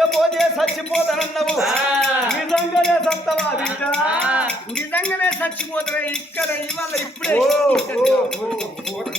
లేకపోతే చచ్చిపోతానన్నావు. నిజంగానే సత్తవా బిడ్డ? నిజంగానే చచ్చిపోతారా ఇక్కడ ఇవాళ ఇప్పుడే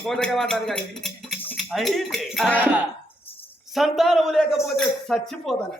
కోటగా మాట్లాడు కానీ అయితే సంతానం లేకపోతే చచ్చిపోతాను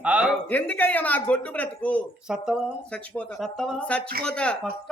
ఎందుకయ్యా మా గొడ్డు బ్రతుకు? సత్తవా? చచ్చిపోతా. సత్తవా? చచ్చిపోతా. పక్క?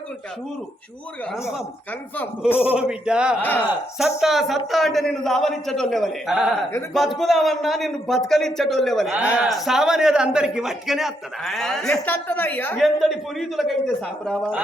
తప్పకుండా షూరు. Sure Confirm. కన్ఫర్మ్. ఓ బిడ్డ. సత్తా సత్తా అంటే సావనిచ్చటోళ్ళేవలే. బతుకుదామన్నా నిన్ను బతకనిచ్చటోళ్ళేవలే. సావనేది అందరికి వట్కనే వస్తుందా ఎంతటి పునీతులకైతే సాగు రావాలి?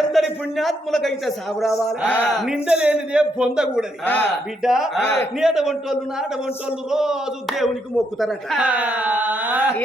ఎంతటి పుణ్యాత్ములకైతే సాగు రావాలి? నిందలేనిదే పొందకూడదు బిడ్డ నీట వంటోళ్ళు నాట వంటోళ్ళు రోజు దేవునికి మొక్కుతారట.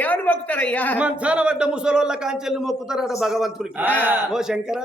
ఏమని మొక్కుతారయ్యా? మంచాన పడ్డ ముసలోళ్ళ కాంచెల్ని మొక్కుతారట భగవంతుడికి. ఓ శంకర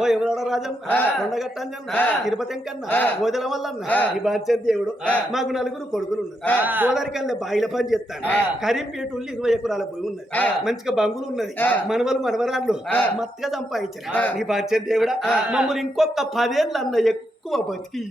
ఓ ఎవరాడ రాజన్ కొండగట్టంజన్ తిరుపతి ఎంకన్న ఓదల వల్లన్న? ఈ బాధ్యత దేవుడు. మాకు నలుగురు కొడుకులు ఉన్నారు. గోదావరికల్లే బాయిల పని చేస్తాను. కరీంపేటూళ్ళు ఇరవై ఎకరాల భూమి ఉన్నది. మంచిగా బంగులు ఉన్నది. మనవలు మనవరాళ్ళు మత్తుగా సంపాదించారు. ఈ బాధ్యత దేవుడా? మమ్మల్ని ఇంకొక పదేళ్ళు అన్న ఎక్కువ బతికి.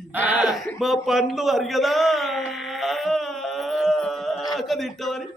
మా పండ్లు అరిగదా? తింటామని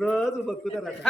రోజు మొక్కుతారట.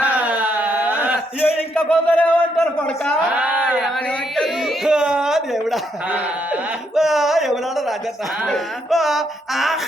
ఏ ఇంకా కొందరు ఏమంటారు? ఆ, దేవుడా. ఆ, ఎవరాడ రాజా? ఆ, ఆ.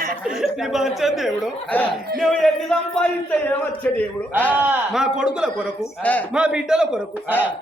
నీ దేవుడు. నువ్వు ఎన్ని సంపాదించే ఏమొచ్చే దేవుడు? మా కొడుకుల కొరకు మా బిడ్డల కొరకు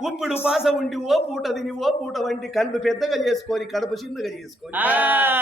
ఉప్పుడు పాస ఉండి ఓ పూట తిని ఓ పూట వంటి కళ్ళు పెద్దగా చేసుకొని కడుపు చిన్నగా చేసుకొని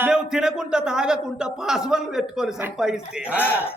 మేము తినకుండా తాగకుండా పాస్ పనులు పెట్టుకొని సంపాదిస్తే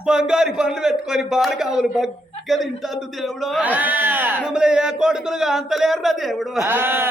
బంగారు పనులు పెట్టుకొని బాడకావులు బగ్గ తింటాను దేవుడు. మమ్మల్ని ఏ కొడుకులుగా అంతలేర్రా దేవుడు.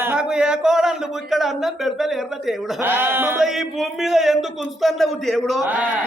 మాకు ఏ కోడళ్ళు ఇక్కడ అన్నం పెడతలేర్రా దేవుడు. మమ్మల్ని ఈ భూమి మీద ఎందుకు ఉంచుతున్నావు దేవుడు?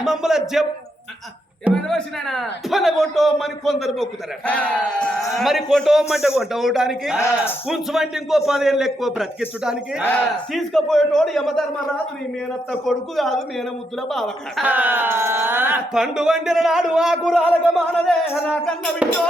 మమ్మల్ని జప్ కొంటోమని కొందరు మొక్కుతారు మరి కొంటోమంటే కొంటవటానికి ఉంచమంటే ఇంకో పదేళ్ళు ఎక్కువ బ్రతికించడానికి తీసుకుపోయేటోడు యమధర్మరాజు నీ మేనత్త కొడుకు కాదు మేన ముద్దుల బావ పండు వండిన నాడు రాలక మానదే నా కన్న వింటో.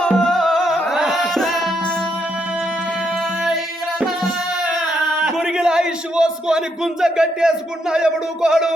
గురిగిల ఆయుష్ పోసుకొని గుంజ కట్టేసుకున్నా ఎవడు కోడు?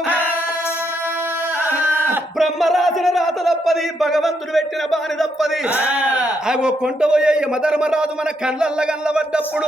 బ్రహ్మ రాసిన రాత తప్పది భగవంతుడు పెట్టిన బాని తప్పది అగో కొంటపోయే యమధర్మరాజు మన కళ్ళల్ల కళ్ళబడ్డప్పుడు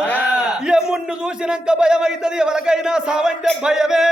యముణ్ణి చూసినాక భయం అవుతుంది ఎవరికైనా సావంటే భయమే.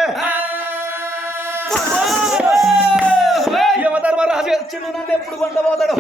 వచ్చిండు నన్ను ఎప్పుడు కొంటపోతాడు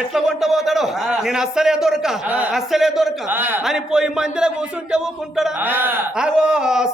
ఎట్లా కొంటపోతాడు నేను అస్సలే దొరక అస్సలే దొరక. అని పోయి మందిలో కూర్చుంటే ఊకుంటాడా? ఆగో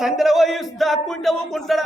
సంధిలో పోయి దాక్కుంటే ఊకుంటాడా?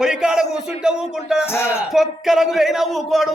పొయ్యి కాడ కూర్చుంటే ఊకుంటాడా? పొక్కలకు పోయినా ఊకోడు.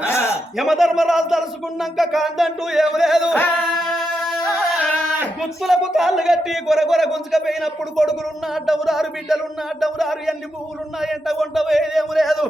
యమధర్మరాజు తలుసుకున్నాక కాంతంటూ ఏం లేదు గుత్తులకు తాళ్ళు కట్టి గొర గొర గుంజుకపోయినప్పుడు కొడుకులున్న అడ్డమురారు బిడ్డలున్న అడ్డమురారు ఎన్ని పువ్వులున్నా ఎంట పోయేదేము లేదు.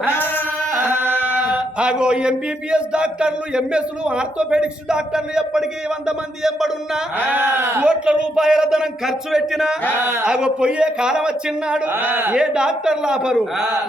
ఆగో ఎంబీబీఎస్ డాక్టర్లు ఎంఎస్లు ఆర్థోపెడిక్స్ డాక్టర్లు ఎప్పటికీ వంద మంది ఎంబడున్నా కోట్ల రూపాయల ధనం ఖర్చు పెట్టినా ఆగో పోయే కాలం వచ్చిన్నాడు. ఏ డాక్టర్లు ఆపరు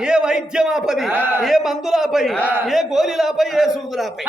ఏ వైద్యం ఆపది ఏ మందులాపై ఏ గోళీలాపై ఏ సూదులాపై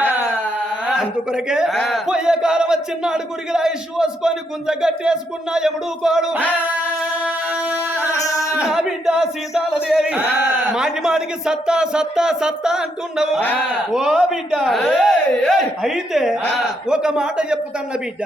అందుకొరకే పోయే కాలం వచ్చిన్నాడు గురిగిల ఆయుష్ పోసుకొని గుంజ గట్టేసుకున్నా ఎముడు కోడు నా బిడ్డ సీతాలదేవి మాటి మాటికి సత్తా సత్తా సత్తా అంటున్నావు. ఓ బిడ్డ. అయితే ఒక మాట చెప్పుతున్న బిడ్డ.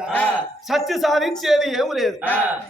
సత్య సాధించేది ఏం లేదు.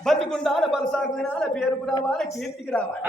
బతుకుండాల బలసాగు తినాల పేరుకు రావాలి కీర్తికి రావాలి.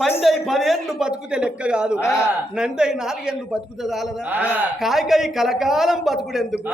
పండై పదేళ్ళు బతుకుతే లెక్క కాదు. నందై నాలుగేళ్ళు బతుకుతే చాలదా? కాయకై కలకాలం బతుకుడెందుకు?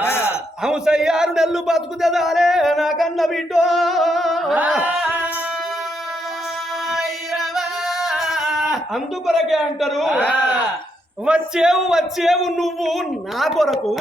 హంసయ్యారు నెల్లు బతుకుతే చాలే నాకన్న బిడ్డో. అందుకొరకే అంటారు. వచ్చేవు వచ్చేవు నువ్వు నా కొరకు.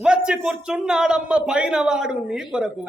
వచ్చి కూర్చున్నాడమ్మ పైన వాడు నీ కొరకు.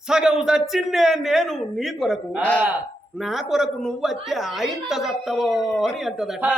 సగం చచ్చిందే నేను నీ కొరకు. నా కొరకు నువ్వు వచ్చే ఆయింత చత్తవో అని అంటదట.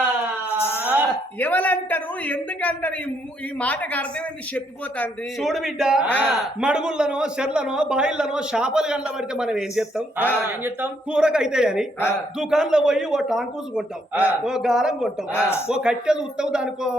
ఎవరంటారు ఎందుకంటారు? ఈ మాటకు అర్థమైంది చెప్పిపోతాంది. చూడు బిడ్డ మడుగుళ్ళనో చెర్లనో బాయిళ్ళనో చేపలు గండ్ల పడితే మనం ఏం చేస్తాం? చెప్తాం కూరకైతే అని దుకాణంలో పోయి ఓ టాంకూస్ కొంటాం. ఓ గాలం కొంటాం. ఓ కట్టె చూస్తాం దానికో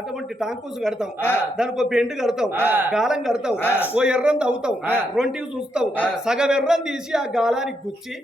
అటువంటి టాంకూస్ కడతాం. దానికో బెండు కడతాం. గాలం కడతాం. ఓ ఎర్రం తవ్వుతాం. రొంటికి చూస్తాం. సగం ఎర్రం తీసి ఆ గాలానికి గుచ్చి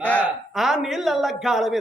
ఆ నీళ్ళల్లా గాలం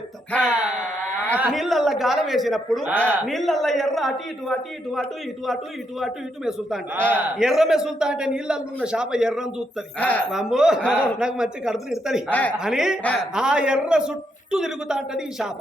నీళ్ళల్లో గాలం వేసినప్పుడు నీళ్ళల్లో ఎర్ర అటు ఇటు అటు ఇటు అటు ఇటు అటు ఇటు అటు ఇటు మెసులుతా అంటే. ఎర్ర మెసులుతా అంటే నీళ్ళల్లో ఉన్న చేప ఎర్రని చూస్తుంది అమ్మో నాకు మంచి కడుపు తిడుతుంది అని ఆ. ఎర్ర చుట్టూ తిరుగుతా ఉంటది ఈ చేప.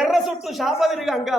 ఎర్ర చుట్టూ శాప తిరిగంక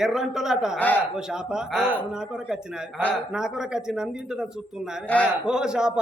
ఎర్ర అంటదట. ఓ శాప నువ్వు నా కొరకు వచ్చినావి నా కొరకు వచ్చి నందింట నన్ను చూస్తున్నావి ఓ శాప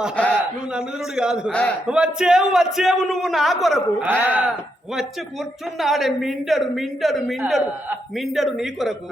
నువ్వు నందునుడు కాదు. వచ్చేవు వచ్చేవు నువ్వు నా కొరకు. వచ్చి కూర్చున్నాడే మిండడు మిండడు మిండడు మిండడు నీ కొరకు.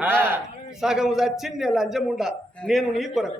సగం చచ్చి నేను లంచముండ. నేను నీ కొరకు.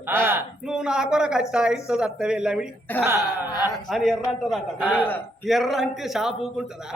నువ్వు నా కొరకు వచ్చా ఇంత తట్టవే లమిడి అని ఎర్ర అంటదట ఎర్ర అంటే షాపు ఊకుంటదా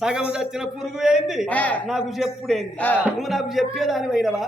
సగం చచ్చిన పురుగు ఏంది? నాకు చెప్పుడేంది? నువ్వు నాకు చెప్పేదాని పోయినవా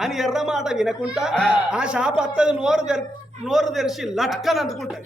అని ఎర్ర మాట వినకుంటా ఆ. షాపు అత్తది నోరు తెరి నోరు తెరిచి లట్కని అందుకుంటది.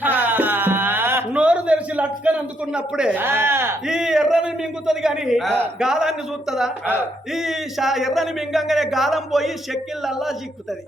నోరు తెరిచి లట్కని అందుకున్నప్పుడే ఈ ఎర్రని మింగుతుంది గాని గాలాన్ని చూస్తుందా ఈ షా- ఎర్రని మింగంగానే గాలం పోయి షెక్కిళ్ళల్లా చిక్కుతుంది.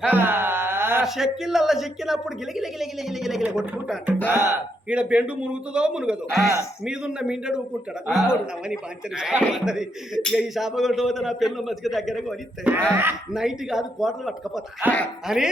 షెక్కిళ్ళల్లా చిక్కినప్పుడు గిలిగిలి గిలిగిలి గిలిగిలి గిలి కొట్టుకుంటాడు ఈడ బెండు మునుగుతుందో మునుగదో? మీదున్న మిండడు ఊకుంటాడు ఊరుకోడు పాంచని శాప అన్నది ఇక ఈ శాప కొట్టబోతే నా పిల్లలు మధ్య దగ్గర కొనిస్తుంది నైట్ కాదు కోటలు పట్టుకపోతా. అని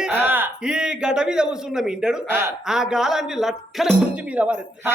ఈ గడ్డ మీద కూర్చున్న మిండడు ఆ గాలాన్ని లక్కన గురించి మీద వారెత్తాడు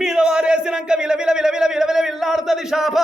మీద వారేసినాక విల విల విల విల విల విల విల్లాడుతుంది శాప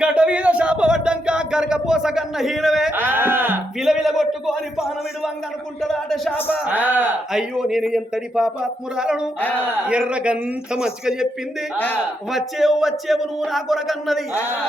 గడ్డ మీద శాప పడ్డాక గరకపోస కన్న హీనవే విలవిల కొట్టుకొని పానమిడువంగ అనుకుంటాడు ఆట శాప అయ్యో నేను ఎంతటి పాపాత్మురాలను? ఎర్రగంత మంచిగా చెప్పింది. వచ్చేవు వచ్చేవు నువ్వు నా కొరకన్నది.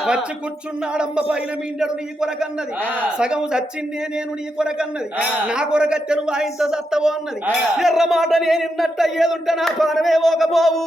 వచ్చి కూర్చున్నాడమ్మ పైన మిండడు నీ కొరకన్నది. సగం చచ్చిందే నేను నీ కొరకన్నది. నా కొరకత్తె నువ్వు ఆయంత సత్తవో అన్నది. ఎర్ర మాట నేను ఇన్నట్ట ఏదుంటే నా పానమే పోకపోవు.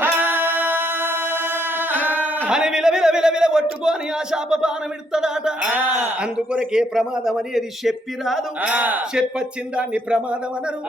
అని విల విల కొట్టుకొని ఆ శాప పానం ఇడుతుందాట. అందుకొరకే ప్రమాదం అనేది చెప్పి రాదు. చెప్పొచ్చిన దాన్ని ప్రమాదం అనరు.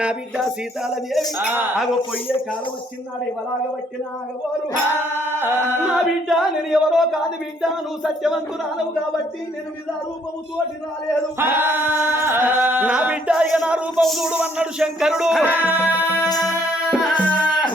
నా బిడ్డ సీతాలదేవి. అగో పొయ్యే కాలం వచ్చిందాడు ఎవలాగ పట్టిన ఆగబోరు. నా బిడ్డ నేను ఎవరో కాదు బిడ్డ నువ్వు సత్యవంతురాలవు కాబట్టి నేను విధ రూపము తోటి రాలేదు. నా బిడ్డ ఇక నా రూపం చూడు అన్నాడు శంకరుడు.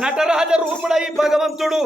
నటరాజ రూపుడై భగవంతుడు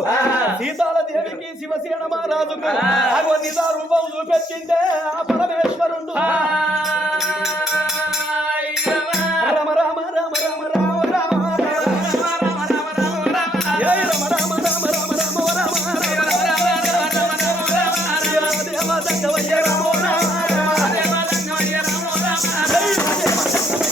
సీతాల దేవికి శివసేన మహారాజుకు నిజ రూపం చూపెట్టిందే ఆ పరమేశ్వరుడు రమ రామ రామ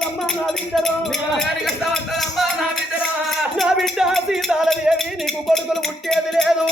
కష్టమత్తలమ్మ నా బిడ్డలో నా బిడ్డ సీతాల దేవి నీకు కొడుకులు పుట్టేది లేదు.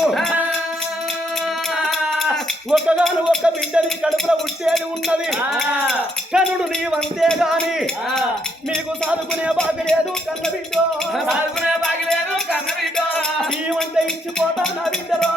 ఒక్కగాను ఒక్క బిడ్డ నీ కడుపులో పుట్టేది ఉన్నది. కనుడు నీవంతే గాని మీకు సాదుకునే బాగా లేదు కన్న బిడ్డ. నీవంటే ఇచ్చిపోతా నా బిడ్డలో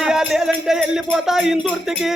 ఇక లేదంటే వెళ్ళిపోతా ఇందుర్తికి.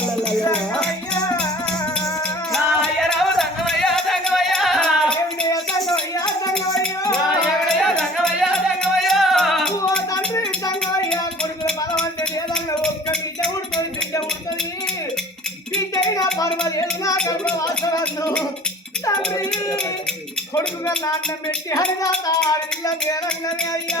కొడుకుగా నాన్న పెట్టి హరిదాత ఆడిల్ల నేరంగానే అయ్యా.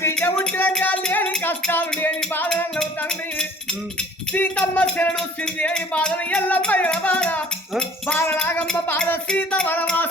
బిడ్డ ఉంటే లేని కష్టాలు లేని బాధలు తండ్రి. సీతమ్మ శరణు సిందేవి బాధలు ఎల్లమ్మ బాధ బాల నాగమ్మ బాధ సీత వనవాసమైన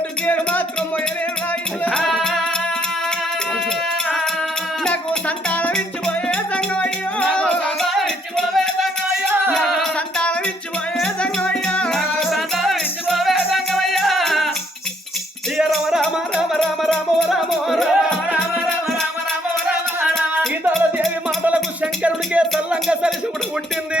సరిశివుడు పుట్టింది.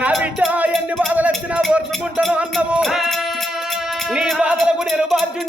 నా బిడ్డ ఎన్ని బాధలు వచ్చినా ఓర్చుకుంటాను అన్నవు. నీ బాధలకు నేను బాధ్యుని